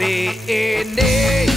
hari ini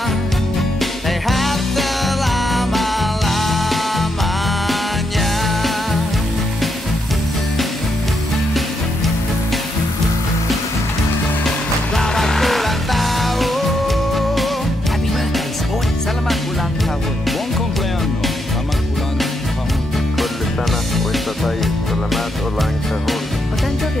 tayo selamat ulang tahun. Ulang tahun.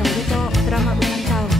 Selamat ulang tahun.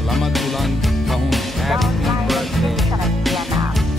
Selamat ulang tahun. Happy birthday.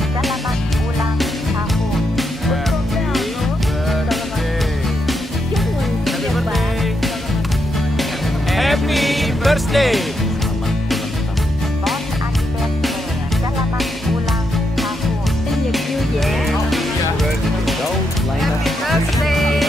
Selamat ulang tahun. Happy birthday. Happy birthday. Happy birthday. Yeah. birthday.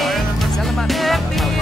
Happy